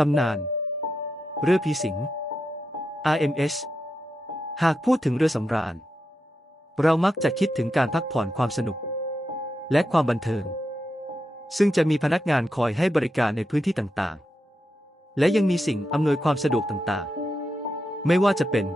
ตำนาน เรือผีสิง RMS หากพูดถึงเรือสำราญ เรามักจะคิดถึงการพักผ่อนความสนุก และความบันเทิง ซึ่งจะมีพนักงานคอยให้บริการในพื้นที่ต่างๆ และยังมีสิ่งอำนวยความสะดวกต่างๆ ไม่ว่าจะเป็น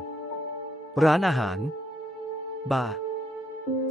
ร้านอาหาร บาร์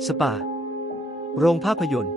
สปา โรงภาพยนตร์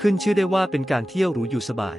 ขึ้นชื่อได้ว่าเป็นการเที่ยวหรูอยู่สบาย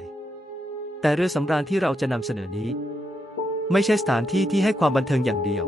แต่เรือสำราญที่เราจะนำเสนอนี้ ไม่ใช่สถานที่ที่ให้ความบันเทิงอย่างเดียว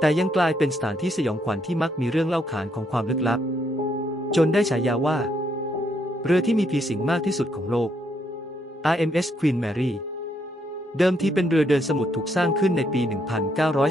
แต่ยังกลายเป็นสถานที่สยองขวัญที่มักมีเรื่องเล่าขานของความลึกลับ จนได้ฉายาว่า เรือที่มีผีสิงมากที่สุดของโลก RMS Queen Mary เดิมทีเป็นเรือเดินสมุทรถูกสร้างขึ้นในปี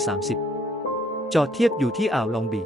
1930 จอดเทียบอยู่ที่อ่าวลองบี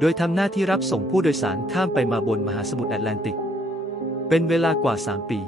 โดยทำหน้าที่รับส่งผู้โดยสารข้ามไปมาบนมหาสมุทรแอตแลนติก เป็นเวลากว่า 3 ปี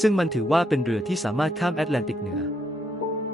ซึ่งมันถือว่าเป็นเรือที่สามารถข้ามแอตแลนติกเหนือ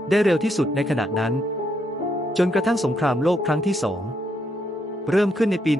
ได้เร็วที่สุดในขณะนั้น จนกระทั่งสงครามโลกครั้งที่สองเริ่มขึ้นในปี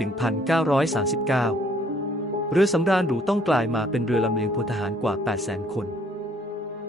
1939 เรือสำราญหรูต้องกลายมาเป็นเรือลำเลียงพลทหารกว่า 800,000 คน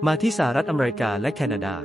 มาที่สหรัฐอเมริกาและแคนาดา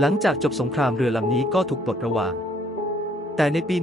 หลังจากจบสงครามเรือลำนี้ก็ถูกปลดระวาง แต่ในปี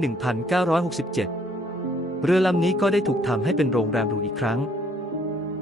1967 เรือลำนี้ก็ได้ถูกทำให้เป็นโรงแรมหรูอีกครั้ง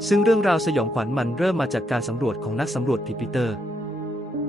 ซึ่งเรื่องราวสยองขวัญมันเริ่มมาจากการสำรวจของนักสำรวจผีปีเตอร์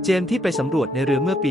เจมที่ไปสำรวจในเรือเมื่อปี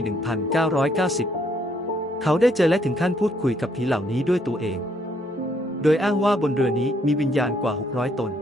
1990 เขาได้เจอและถึงขั้นพูดคุยกับผีเหล่านี้ด้วยตัวเอง โดยอ้างว่าบนเรือนี้มีวิญญาณกว่า 600 ตน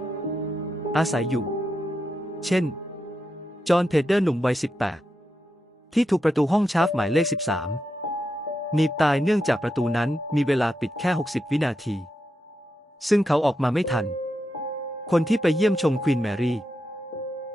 อาศัยอยู่ เช่น จอห์นเพเดอร์หนุ่มวัย 18 ที่ถูกประตูห้องชาร์ฟหมายเลข 13หนีบตายเนื่องจากประตูนั้นมีเวลาปิดแค่ 60 วินาที ซึ่งเขาออกมาไม่ทัน คนที่ไปเยี่ยมชมควีนแมรี่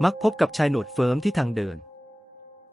มักพบกับชายหนวดเฟิร์มที่ทางเดิน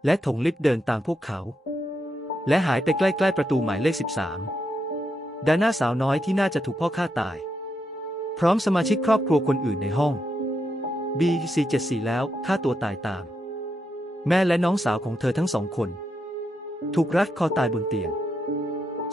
และถงลิฟต์เดินตามพวกเขา และหายไปใกล้ๆประตูหมายเลข 13 ดาน่าสาวน้อยที่น่าจะถูกพ่อฆ่าตาย พร้อมสมาชิกครอบครัวคนอื่นในห้อง B474 แล้วฆ่าตัวตายตาม แม่และน้องสาวของเธอทั้งสองคน ถูกรัดคอตายบนเตียง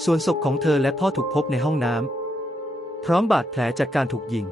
ส่วนศพของเธอและพ่อถูกพบในห้องน้ำพร้อมบาดแผลจากการถูกยิง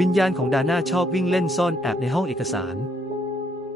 วิญญาณของดาน่าชอบวิ่งเล่นซ่อนแอบในห้องเอกสาร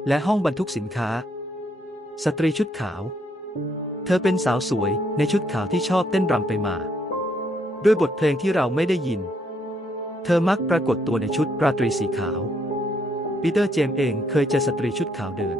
และห้องบรรทุกสินค้า สตรีชุดขาว เธอเป็นสาวสวยในชุดขาวที่ชอบเต้นรำไปมา ด้วยบทเพลงที่เราไม่ได้ยิน เธอมักปรากฏตัวในชุดราตรีสีขาวปีเตอร์เจมเองเคยเจอสตรีชุดขาวเดิน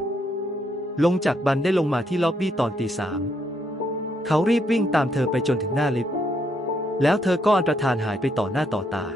ลงจากบันได้ลงมาที่ล็อบบี้ตอนตีสามเขารีบวิ่งตามเธอไปจนถึงหน้าลิฟต์แล้วเธอก็อันตรธานหายไปต่อหน้าต่อตา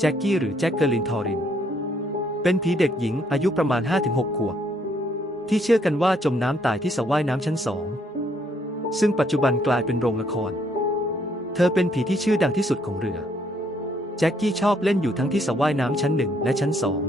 แจ็คกี้หรือแจ็คเกอร์ลินทอริน เป็นผีเด็กหญิงอายุประมาณ 5-6 ขวบ ที่เชื่อกันว่าจมน้ำตายที่สระว่ายน้ำชั้นสอง ซึ่งปัจจุบันกลายเป็นโรงละคร เธอเป็นผีที่ชื่อดังที่สุดของเรือ แจ็คกี้ชอบเล่นอยู่ทั้งที่สระว่ายน้ำชั้นหนึ่งและชั้นสอง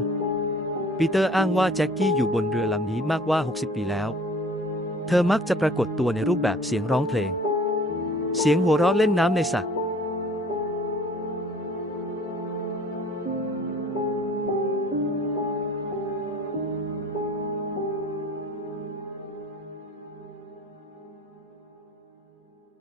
ปีเตอร์อ้างว่าแจ็คกี้อยู่บนเรือลำนี้มากกว่า 60 ปีแล้ว เธอมักจะปรากฏตัวในรูปแบบเสียงร้องเพลง เสียงหัวเราะเล่นน้ำในสระ